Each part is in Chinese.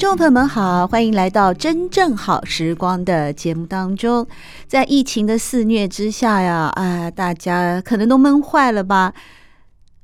众朋友们好，欢迎来到真正好时光的节目当中。在疫情的肆虐之下呀，啊，大家可能都闷坏了吧，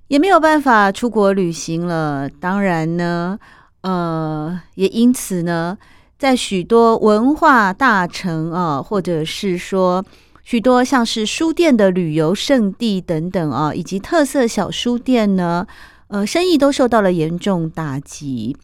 也没有办法出国旅行了。当然呢，呃，也因此呢，在许多文化大城啊，或者是说许多像是书店的旅游胜地等等啊，以及特色小书店呢，呃，生意都受到了严重打击。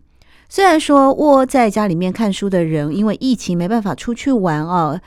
虽然说窝在家里面看书的人，因为疫情没办法出去玩哦，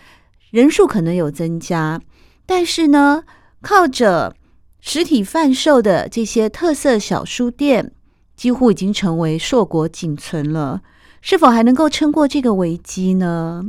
人数可能有增加，但是呢，靠着实体贩售的这些特色小书店，几乎已经成为硕果仅存了。是否还能够撑过这个危机呢？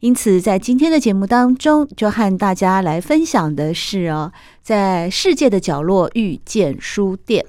因此，在今天的节目当中，就和大家来分享的是哦，在世界的角落遇见书店。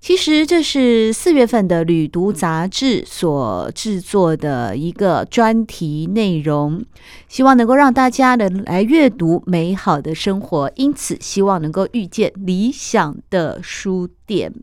其实这是四月份的《旅读》杂志所制作的一个专题内容，希望能够让大家能来阅读美好的生活，因此希望能够遇见理想的书店。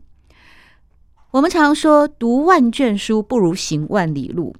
我们常说“读万卷书不如行万里路”，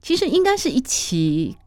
其实应该是一起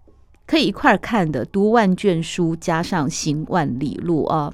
可以一块儿看的，“读万卷书加上行万里路”啊。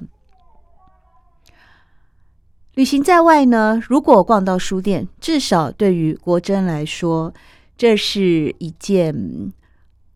旅行在外呢，如果逛到书店，至少对于国珍来说，这是一件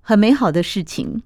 很美好的事情。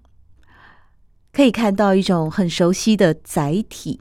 可以看到一种很熟悉的载体，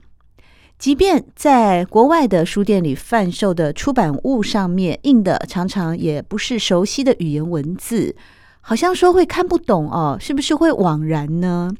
即便在国外的书店里贩售的出版物上面印的常常也不是熟悉的语言文字，好像说会看不懂哦，是不是会惘然呢？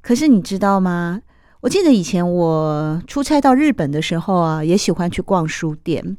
可是你知道吗？我记得以前我出差到日本的时候啊，也喜欢去逛书店。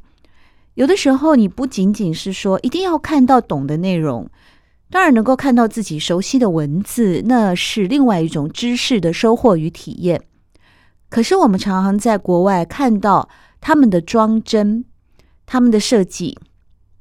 有的时候，你不仅仅是说一定要看到懂的内容，当然能够看到自己熟悉的文字，那是另外一种知识的收获与体验。可是，我们常常在国外看到他们的装帧、他们的设计、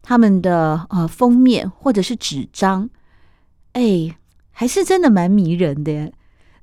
他们的呃封面或者是纸张，哎，还是真的蛮迷人的。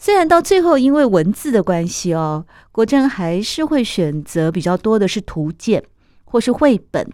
虽然到最后因为文字的关系哦，国珍还是会选择比较多的是图鉴或是绘本，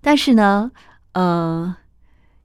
但是呢，呃，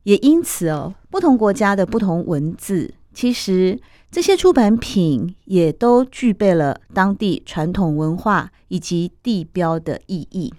也因此哦，不同国家的不同文字，其实这些出版品也都具备了当地传统文化以及地标的意义。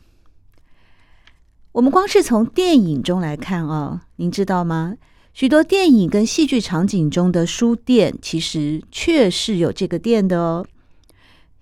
我们光是从电影中来看哦，您知道吗？许多电影跟戏剧场景中的书店，其实确实有这个店的哦。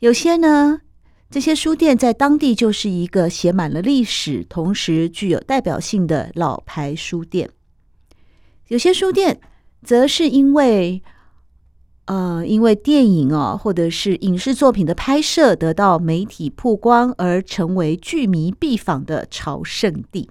有些呢，这些书店在当地就是一个写满了历史，同时具有代表性的老牌书店。有些书店则是因为，呃，因为电影哦，或者是影视作品的拍摄得到媒体曝光，而成为剧迷必访的朝圣地。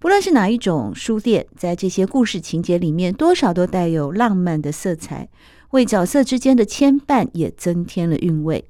不论是哪一种书店，在这些故事情节里面，多少都带有浪漫的色彩，为角色之间的牵绊也增添了韵味。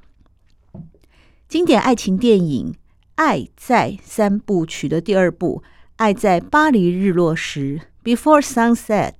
经典爱情电影《爱在三部曲》的第二部《爱在巴黎日落时》（Before Sunset）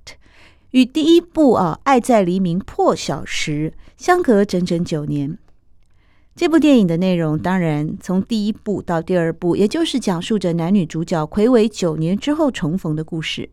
与第一部啊《爱在黎明破晓时》相隔整整九年。这部电影的内容，当然从第一部到第二部，也就是讲述着男女主角暌违九年之后重逢的故事。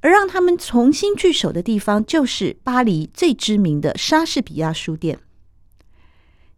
而让他们重新聚首的地方，就是巴黎最知名的莎士比亚书店。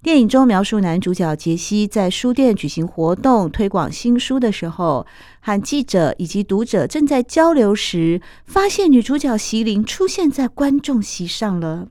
电影中描述男主角杰西在书店举行活动，推广新书的时候，和记者以及读者正在交流时，发现女主角席琳出现在观众席上了。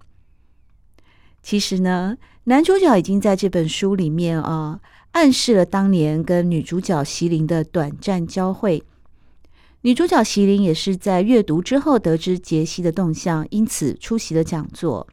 其实呢，男主角已经在这本书里面啊，暗示了当年跟女主角席琳的短暂交汇。女主角席琳也是在阅读之后得知杰西的动向，因此出席了讲座。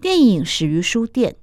电影始于书店，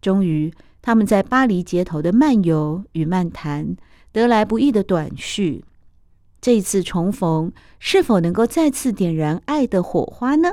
终于，他们在巴黎街头的漫游与漫谈得来不易的短续。这一次重逢，是否能够再次点燃爱的火花呢？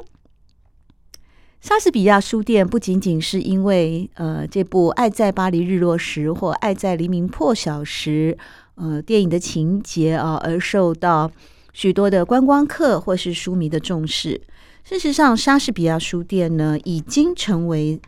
莎士比亚书店不仅仅是因为呃这部《爱在巴黎日落时》或《爱在黎明破晓时》呃电影的情节啊而受到许多的观光客或是书迷的重视。事实上，莎士比亚书店呢已经成为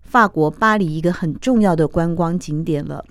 法国巴黎一个很重要的观光景点了。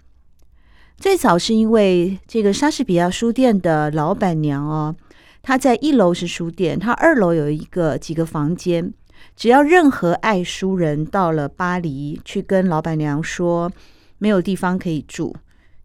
最早是因为这个莎士比亚书店的老板娘哦，她在一楼是书店，她二楼有一个几个房间。只要任何爱书人到了巴黎，去跟老板娘说没有地方可以住，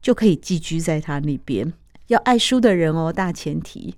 就可以寄居在他那边。要爱书的人哦，大前提。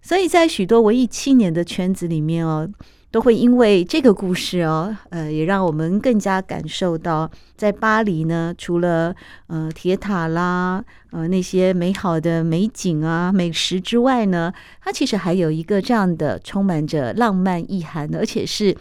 所以在许多文艺青年的圈子里面哦。都会因为这个故事哦，呃，也让我们更加感受到，在巴黎呢，除了呃铁塔啦，呃那些美好的美景啊、美食之外呢，它其实还有一个这样的充满着浪漫意涵的，而且是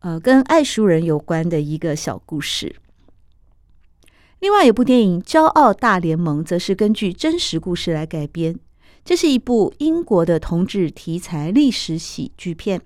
呃跟爱书人有关的一个小故事。另外一部电影《骄傲大联盟》则是根据真实故事来改编，这是一部英国的同志题材历史喜剧片。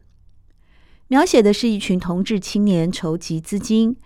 描写的是一群同志青年筹集资金，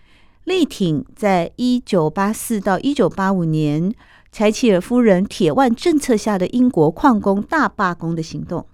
力挺在一九八四到一九八五年柴契尔夫人铁腕政策下的英国矿工大罢工的行动。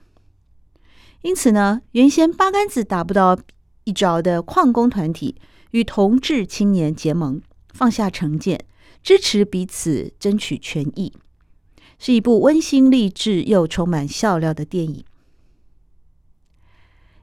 因此呢，原先八竿子打不到一着的矿工团体与同志青年结盟，放下成见，支持彼此争取权益，是一部温馨励志又充满笑料的电影。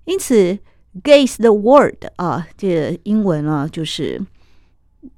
因此。Gaze the world 啊，这、英文啊，就是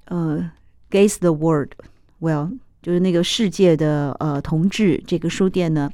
呃，Gaze the world，well，就是那个世界的呃同志这个书店呢，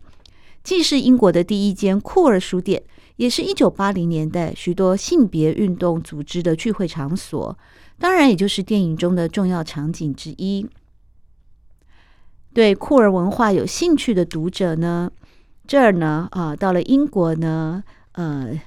既是英国的第一间酷儿书店，也是一九八零年代许多性别运动组织的聚会场所，当然也就是电影中的重要场景之一。对酷儿文化有兴趣的读者呢，这儿呢啊，到了英国呢，呃。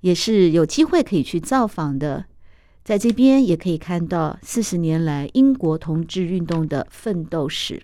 也是有机会可以去造访的，在这边也可以看到四十年来英国同志运动的奋斗史。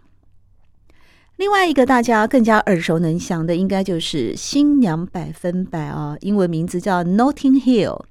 另外一个大家更加耳熟能详的，应该就是《新娘百分百》啊，英文名字叫 Notting Hill，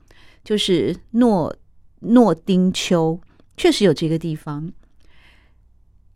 就是诺诺丁丘，确实有这个地方。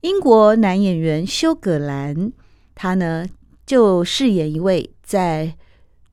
英国男演员休葛兰，他呢就饰演一位在。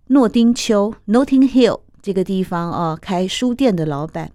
诺丁丘 （Notting Hill） 这个地方哦，开书店的老板，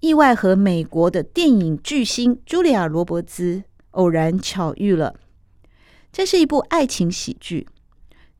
意外和美国的电影巨星茱莉亚·罗伯兹偶然巧遇了。这是一部爱情喜剧。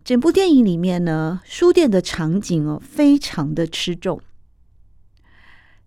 整部电影里面呢，书店的场景哦，非常的吃重。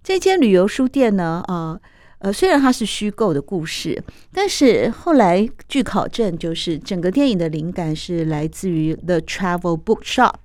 这间旅游书店呢，啊。呃虽然它是虚构的故事，但是后来据考证，就是整个电影的灵感是来自于 The Travel Bookshop。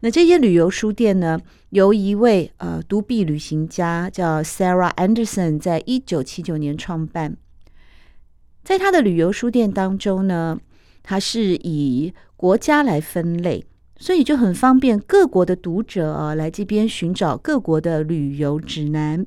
那这些旅游书店呢，由一位呃独臂旅行家叫 Sarah Anderson 在一九七九年创办。在他的旅游书店当中呢，它是以国家来分类，所以就很方便各国的读者啊来这边寻找各国的旅游指南。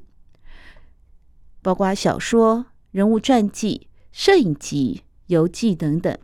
包括小说、人物传记、摄影集、游记等等。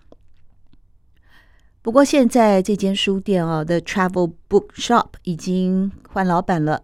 不过现在这间书店哦，The Travel Bookshop 已经换老板了，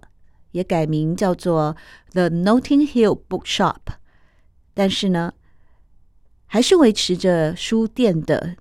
也改名叫做 The Notting Hill Bookshop。但是呢，还是维持着书店的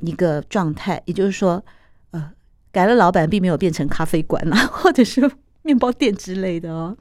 一个状态，也就是说，呃，改了老板，并没有变成咖啡馆啊，或者是面包店之类的哦。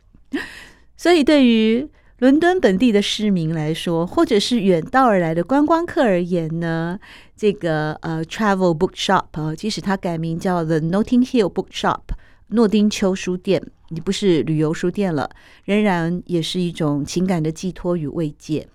所以对于伦敦本地的市民来说，或者是远道而来的观光客而言呢，这个呃，Travel Bookshop 啊，即使它改名叫 The Notting Hill Bookshop，诺丁丘书店，你不是旅游书店了，仍然也是一种情感的寄托与慰藉。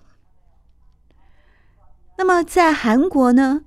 那么在韩国呢，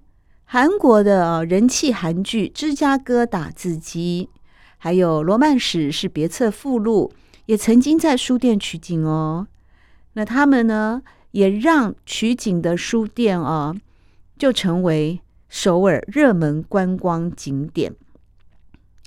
韩国的人气韩剧《芝加哥打字机》，还有《罗曼史是别册附录》，也曾经在书店取景哦。那他们呢，也让取景的书店啊，就成为首尔热门观光景点。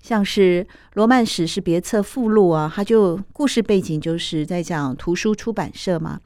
像是罗曼史是别册附录啊，它就故事背景就是在讲图书出版社嘛，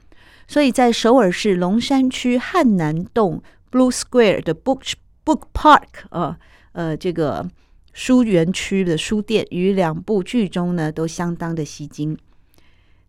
所以在首尔市龙山区汉南洞 Blue Square 的 Book Book Park 啊，呃，这个书园区的书店与两部剧中呢都相当的吸睛。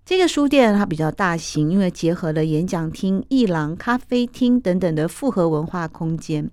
这个书店它比较大型，因为结合了演讲厅、艺廊、咖啡厅等等的复合文化空间。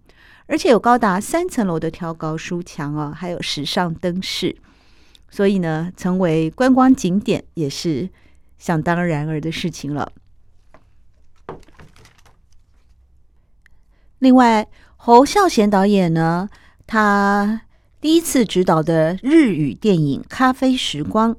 而且有高达三层楼的挑高书墙哦，还有时尚灯饰，所以呢，成为观光景点也是想当然而的事情了。另外，侯孝贤导演呢，他第一次执导的日语电影《咖啡时光》，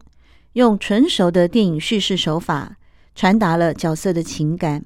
用纯熟的电影叙事手法传达了角色的情感。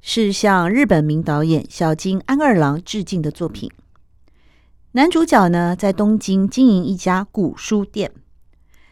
是向日本名导演小津安二郎致敬的作品。男主角呢，在东京经营一家古书店，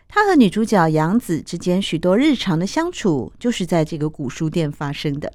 他和女主角杨子之间许多日常的相处，就是在这个古书店发生的。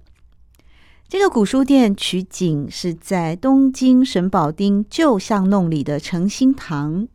这个古书店取景是在东京神保町旧巷弄里的诚心堂，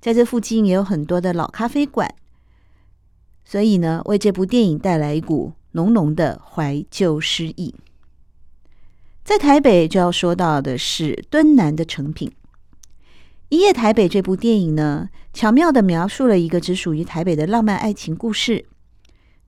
在这附近也有很多的老咖啡馆，所以呢，为这部电影带来一股浓浓的怀旧诗意。在台北就要说到的是敦南的诚品。《一夜台北》这部电影呢，巧妙地描述了一个只属于台北的浪漫爱情故事。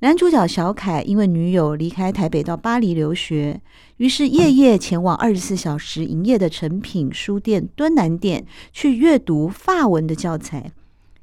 男主角小凯因为女友离开台北到巴黎留学，于是夜夜前往二十四小时营业的诚品书店敦南店去阅读法文的教材，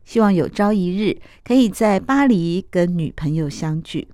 希望有朝一日可以在巴黎跟女朋友相聚。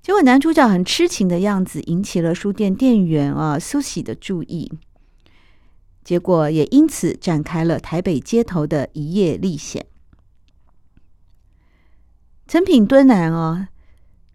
结果男主角很痴情的样子引起了书店店员啊苏喜的注意，结果也因此展开了台北街头的一夜历险。诚品敦南啊，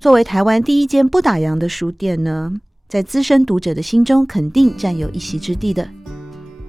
作为台湾第一间不打烊的书店呢，在资深读者的心中肯定占有一席之地的。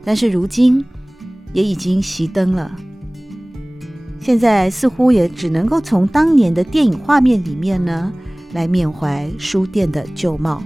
但是如今也已经熄灯了，现在似乎也只能够从当年的电影画面里面呢。来缅怀书店的旧貌。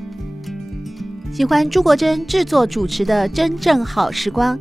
喜欢朱国珍制作主持的《真正好时光》，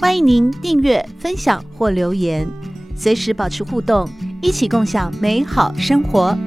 欢迎您订阅、分享或留言，随时保持互动，一起共享美好生活。